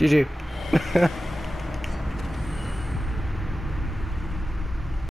GG.